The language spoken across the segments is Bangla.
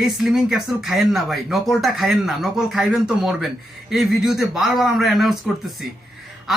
এই স্লিমিং ক্যাপসুল খায়েন না ভাই, নকলটা খায়েন না, নকল খাইবেন তো মরবেন। এই ভিডিওতে বারবার আমরা অ্যানাউন্স করতেছি।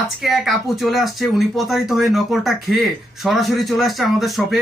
আজকে এক আপু চলে আসছে, উনি প্রতারিত হয়ে নকলটা খেয়ে সরাসরি চলে আসছে আমাদের শপে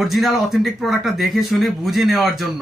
অরিজিনাল অথেন্টিক প্রোডাক্টটা দেখে শুনে, বুঝে নেওয়ার জন্য।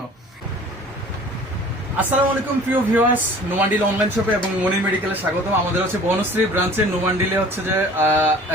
আসসালামু আলাইকুম, প্রিয় ভিউয়ার্স নোমান্ডিল অনলাইন শপে এবং মনির মেডিকেলে স্বাগতম। আমাদের হচ্ছে বনশ্রী ব্রাঞ্চের নোমান্ডিলে হচ্ছে যে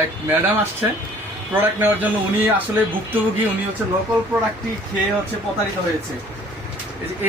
এক ম্যাডাম আসছে। প্রোডাক্ট নেওয়ার জন্য উনি আসলে ভুক্তভোগী, উনি হচ্ছে লোকাল প্রোডাক্টটি খেয়ে হচ্ছে প্রতারিত হয়েছে।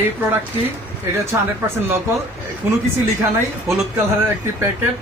এই প্রোডাক্টটি এটা হচ্ছে হান্ড্রেড পার্সেন্ট লোকাল কোনো কিছু লেখা নাই হলুদ কালারের একটি প্যাকেট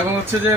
এবং হচ্ছে যে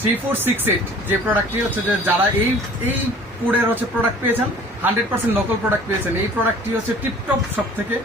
থ্রি ফোর সিক্স এইট যে প্রোডাক্টটি হচ্ছে যে যারা এই এই পুডের হচ্ছে প্রোডাক্ট পেয়েছেন হান্ড্রেড পার্সেন্ট নকল প্রোডাক্ট পেয়েছেন এই প্রোডাক্টটি হচ্ছে টিপটপ সব থেকে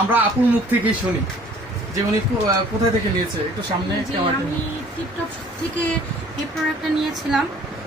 আমরা আপুর মুখ থেকেই শুনি যে উনি কোথায় থেকে নিয়েছে একটু সামনে আমি। টিকটক থেকে এই প্রোডাক্টটা নিয়েছিলাম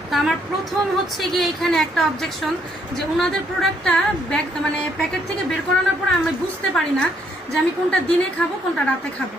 তো আমার প্রথম হচ্ছে গিয়ে এখানে একটা অবজেকশন যে ওনাদের প্রোডাক্টটা ব্যাগ মানে প্যাকেট থেকে বের করানোর পরে আমি বুঝতে পারি না যে আমি কোনটা দিনে খাব, কোনটা রাতে খাব।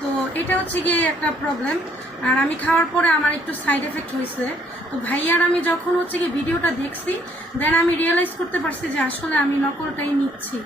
তো এটা হচ্ছে গিয়ে একটা প্রবলেম আর আমি খাওয়ার পরে আমার একটু সাইড এফেক্ট হয়েছে। তো ভাইয়ার আমি যখন হচ্ছে গিয়ে ভিডিওটা দেখছি দেন আমি রিয়েলাইজ করতে পারছি যে আসলে আমি নকলটাই নিচ্ছি।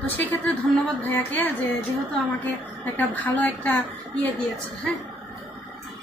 তো সেক্ষেত্রে ধন্যবাদ ভাইয়াকে যে যেহেতু আমাকে একটা ভালো একটা ইয়ে দিয়েছে হ্যাঁ?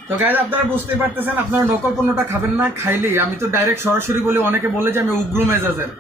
তো গাইজ আপনারা বুঝতে পারতেছেন, আপনারা নকল পণ্যটা খাবেন না, খাইলেই। আমি তো ডাইরেক্ট সরাসরি বলি, অনেকে বলে যে আমি উগ্র মেজাজের।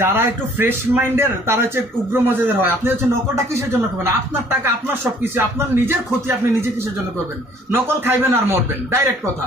যারা একটু ফ্রেশ মাইন্ডের তারা হচ্ছে উগ্র মেজাজের হয়। আপনি হচ্ছে নকলটা কিসের জন্য খাবেন? আপনার টাকা, আপনার সবকিছু, আপনার নিজের ক্ষতি আপনি নিজে কিসের জন্য করবেন? নকল খাইবেন আর মরবেন ডাইরেক্ট কথা।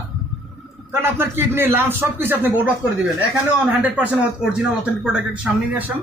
কারণ আপনার কিডনি লাঞ্চ সব কিছু আপনি বরবাদ করে দিবেন। এখানেও হান্ড্রেড পার্সেন্ট অরিজিনাল অথেন্টিক প্রোডাক্টের সামনে নিয়ে আসেন।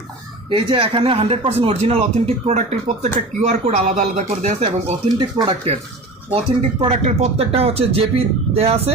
এই যে এখানে হান্ড্রেড পার্সেন্ট অরিজিনাল অথেন্টিক প্রোডাক্টের প্রত্যেকটা কিউআর কোড আলাদা আলাদা করে দেওয়া আছে এবং অথেন্টিক প্রোডাক্টের অথেন্টিক প্রোডাক্টের প্রত্যেকটা হচ্ছে জেপি দেওয়া আছে।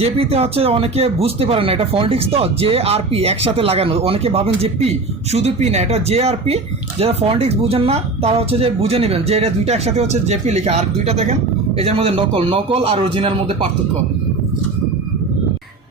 জেপিতে হচ্ছে অনেকে বুঝতে পারে না, এটা ফন্টিক্স তো? জে আর পি একসাথে লাগানো। অনেকে ভাবেন যে পি শুধু পি না, এটা জে আর পি যারা ফন্টিক্স বুঝেন না, তারা হচ্ছে যে বুঝে নেবেন যে এটা দুইটা একসাথে হচ্ছে জেপি লেখা। আর দুইটা দেখেন এদের মধ্যে নকল। নকল আর অরিজিনাল মধ্যে পার্থক্য।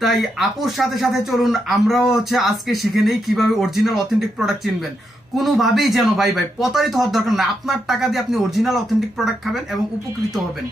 তাই আপুর সাথে সাথে চলুন, আমরাও হচ্ছে আজকে শিখে নেই কীভাবে অরিজিনাল অথেন্টিক প্রোডাক্ট চিনবেন। কোনোভাবেই যেন ভাই ভাই, প্রতারিত হওয়ার দরকার না। আপনার টাকা দিয়ে আপনি অরিজিনাল অথেন্টিক প্রোডাক্ট খাবেন এবং উপকৃত হবেন।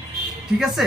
ঠিক আছে?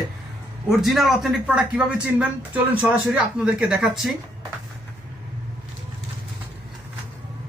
অরিজিনাল অথেন্টিক প্রোডাক্ট কীভাবে চিনবেন? চলুন সরাসরি আপনাদেরকে দেখাচ্ছি।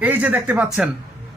এই যে দেখতে পাচ্ছেন,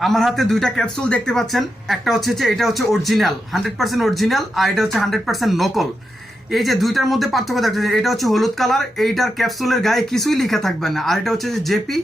আমার হাতে দুইটা ক্যাপসুল দেখতে পাচ্ছেন। একটা হচ্ছে যে এটা হচ্ছে অরিজিনাল হান্ড্রেড পার্সেন্ট অরিজিনাল আর এটা হচ্ছে হান্ড্রেড পার্সেন্ট নকল। এই যে দুইটার মধ্যে পার্থক্য দেখতে এটা হচ্ছে হলুদ কালার এইটার ক্যাপসুলের গায়ে কিছুই লেখা থাকবে না। আর এটা হচ্ছে যে জেপি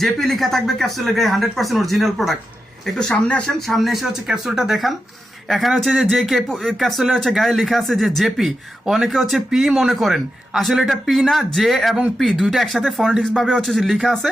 জেপি লেখা থাকবে ক্যাপসুলের গায়ে হান্ড্রেড পার্সেন্ট অরিজিনাল প্রোডাক্ট একটু সামনে আসেন, সামনে এসে হচ্ছে ক্যাপসুলটা দেখান। এখানে হচ্ছে যে যে ক্যাপসুলে হচ্ছে গায়ে লেখা আছে যে জেপি। অনেকে হচ্ছে পি মনে করেন। আসলে এটা পি না, জে এবং পি, দুইটা একসাথে ফনেটিক্স ভাবে হচ্ছে লেখা আছে।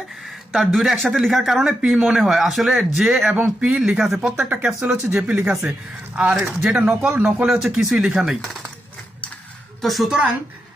তার দুইটা একসাথে লেখার কারণে পি মনে হয়। আসলে জে এবং পি লেখা আছে। প্রত্যেকটা ক্যাপসুল হচ্ছে জেপি লেখা আছে। আর যেটা নকল, নকলে হচ্ছে কিছুই লেখা নেই। তো সুতরাং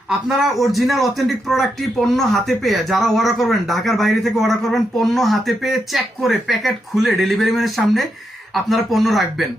আপনারা অরিজিনাল অথেন্টিক প্রোডাক্টটি পণ্য হাতে পেয়ে যারা অর্ডার করবেন, ঢাকার বাইরে থেকে অর্ডার করবেন, পণ্য হাতে পেয়ে চেক করে প্যাকেট খুলে ডেলিভারি ম্যানের সামনে আপনারা পণ্য রাখবেন।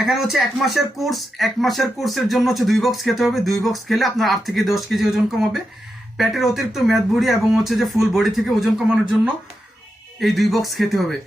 এখানে হচ্ছে এক মাসের কোর্স এক মাসের কোর্সের জন্য হচ্ছে দুই বক্স খেতে হবে। দুই বক্স খেলে আপনার আট থেকে দশ কেজি ওজন কমাবে। পেটের অতিরিক্ত মেদ বুড়ি এবং হচ্ছে যে ফুল বডি থেকে ওজন কমানোর জন্য এই দুই বক্স খেতে হবে।